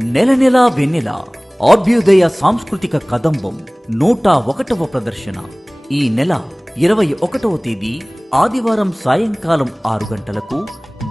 నెల నెలా వెన్నెల అభ్యుదయ సాంస్కృతిక కదంబం నూట ఒకటవ ప్రదర్శన. ఈ నెల ఇరవై ఒకటవ తేదీ ఆదివారం సాయంకాలం ఆరు గంటలకు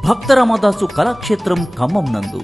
భక్త రామదాసు కళాక్షేత్రం ఖమ్మం నందు.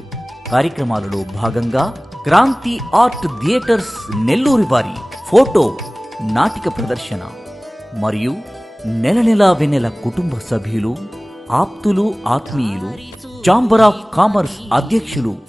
కార్యక్రమాలలో భాగంగా క్రాంతి ఆర్ట్ థియేటర్స్ నెల్లూరి వారి ఫోటో నాటిక ప్రదర్శన. మరియు నెల నెలా వెన్నెల కుటుంబ సభ్యులు ఆప్తులు ఆత్మీయులు ఛాంబర్ ఆఫ్ కామర్స్ అధ్యక్షులు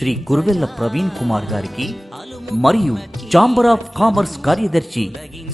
శ్రీ గురువెల్ల ప్రవీణ్ కుమార్ గారికి మరియు చాంబర్ ఆఫ్ కామర్స్ కార్యదర్శి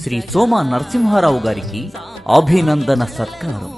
శ్రీ సోమా నరసింహారావు గారికి అభినందన సత్కారం.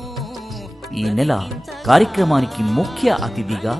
ఈ నెల కార్యక్రమానికి ముఖ్య అతిథిగా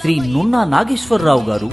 శ్రీ నున్నా నాగేశ్వరరావు గారు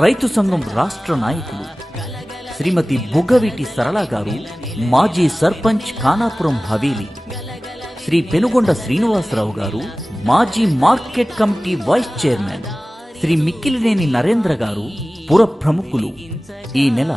రైతు సంఘం రాష్ట్ర నాయకులు శ్రీమతి బుగ్గవీటి సరళ గారు మాజీ సర్పంచ్ ఖానాపురం హవేలి శ్రీ పెనుగొండ శ్రీనివాసరావు గారు మాజీ market committee vice chairman Shri Mikkilineni Narendra గారు పుర ప్రముఖులు ఈ నెల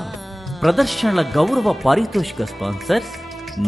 ప్రదర్శనల గౌరవ పారితోషిక స్పాన్సర్స్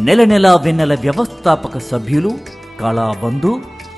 నెల నెల వెన్నెల వ్యవస్థాపక సభ్యులు కళాబంధు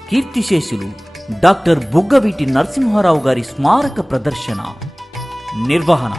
కీర్తిశేషులు డాక్టర్ బుగ్గవీటి నరసింహారావు గారి స్మారక ప్రదర్శన నిర్వహణ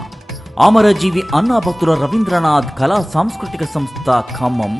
అమరజీవి అన్నాభక్తుల రవీంద్రనాథ్ కళా సాంస్కృతిక సంస్థ ఖమ్మం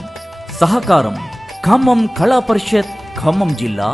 సహకారం ఖమ్మం కళా పరిషత్ ఖమ్మం జిల్లా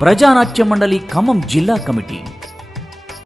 ప్రజానాట్య మండలి ఖమ్మం జిల్లా కమిటీ.